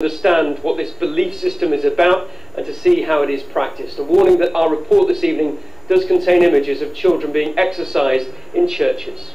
understand what this belief system is about and to see how it is practiced. A warning that our report this evening does contain images of children being exorcised in churches.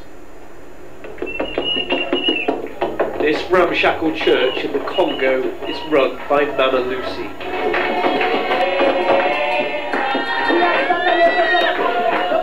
This ramshackle church in the Congo is run by Mama Lucy.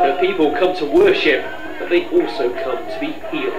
Her people come to worship, they also come to be healed.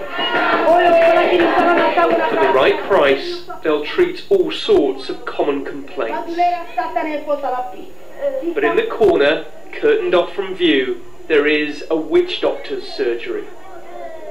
For the right price, they'll treat all sorts of common complaints. But in the corner, curtained off from view, there is a witch doctor's surgery.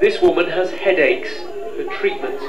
This woman has headaches. Her treatment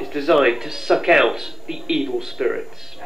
is designed to suck out the evil spirits.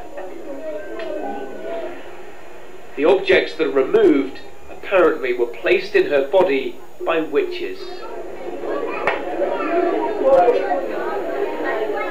The objects that are removed apparently were placed in her body by witches.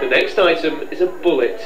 The next item is a bullet.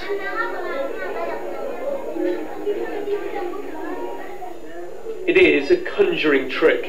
It is a conjuring trick.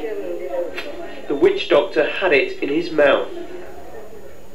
The witch doctor had it in his mouth,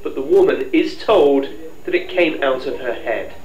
but the woman is told that it came out of her head.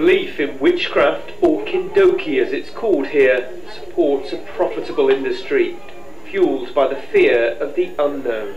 Belief in witchcraft, or kindoki as it's called here, supports a profitable industry, fueled by the fear of the unknown.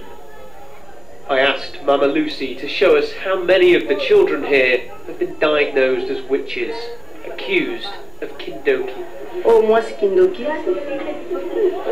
I asked Mama Lucy to show us how many of the children here have been diagnosed as witches, accused of kindoki. Oyo mwasi kindoki.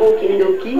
Oyo kindoki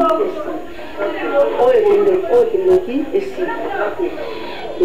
oyo kindoki oyo kindoki esi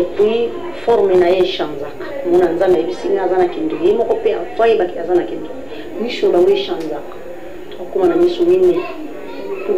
epui forme na ye echanzaka mona nzambe ayebisi nga aza na kindoki. Ye moko mpe ato ayebaki aza na kindoki. Miso bango echanzaka okóma na miso mine.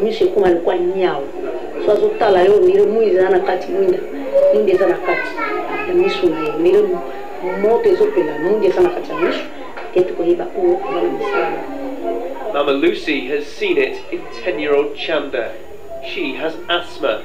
Miso ekóma lokwa nyao. So azotala yo mire mwinda eza na kati mwinda. Mwinda eza na kati ya miso na ye. Mire moto ezopela. Mwinda eza na kati ya miso. Te tokoyeba oyo aza na misala Mama Lucy has seen it in 10 year old Chanda. She has asthma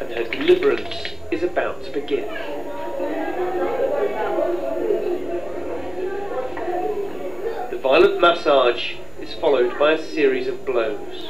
and her deliverance is about to begin. The violent massage is followed by a series of blows.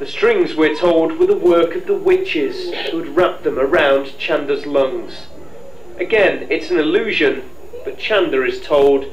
The strings, we're told, were the work of the witches who had wrapped them around Chanda's lungs. Again, it's an illusion, but Chanda is told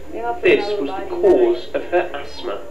this was the cause of her asthma.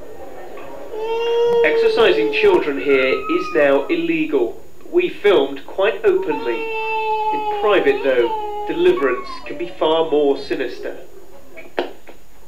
Exorcising children here is now illegal. We filmed quite openly. In private, though, deliverance can be far more sinister.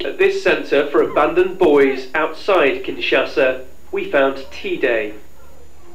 At this centre for abandoned boys outside Kinshasa, we found T-Day.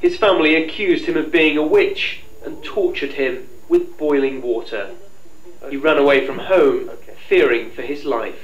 His family accused him of being a witch and tortured him with boiling water. He ran away from home, fearing for his life.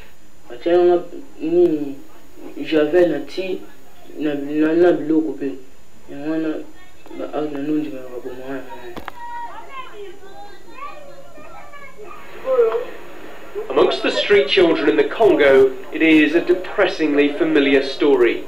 Amongst the street children in the Congo, it is a depressingly familiar story.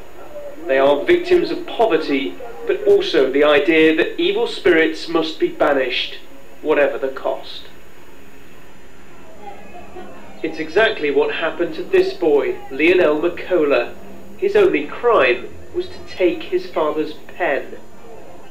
They are victims of poverty, but also the idea that evil spirits must be banished, whatever the cost. It's exactly what happened to this boy, Lionel Makola. His only crime was to take his father's pen.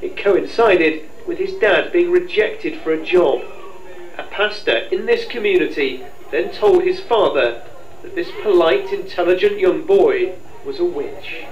It coincided with his dad being rejected for a job. A pastor in this community then told his father that this polite, intelligent young boy was a witch.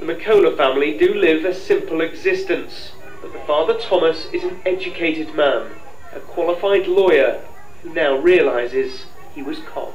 The Makola family do live a simple existence, but the father Thomas is an educated man, a qualified lawyer who now realizes he was conned.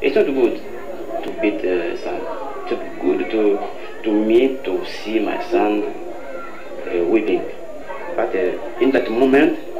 It's not good to beat uh, son. It's good to to me to see my son uh, weeping. But uh, in that moment,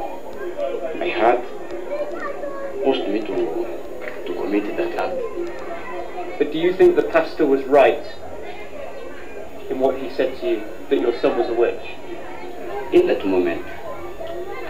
you think the pastor was right in what he said to you, that your son was a witch? In that moment,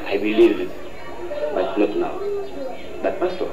I believed it, but not now. That pastor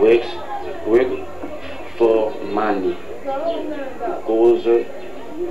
works work for money because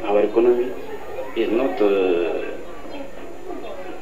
our economy is not uh,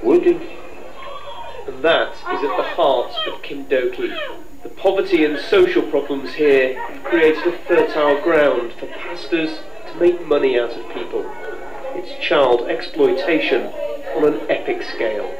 working. And that is at the heart of Kindoki. The poverty and social problems here have created a fertile ground for pastors to make money out of people. It's child exploitation on an epic scale.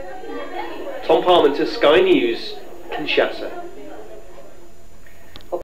Tom Parmenter, Sky News, Kinshasa.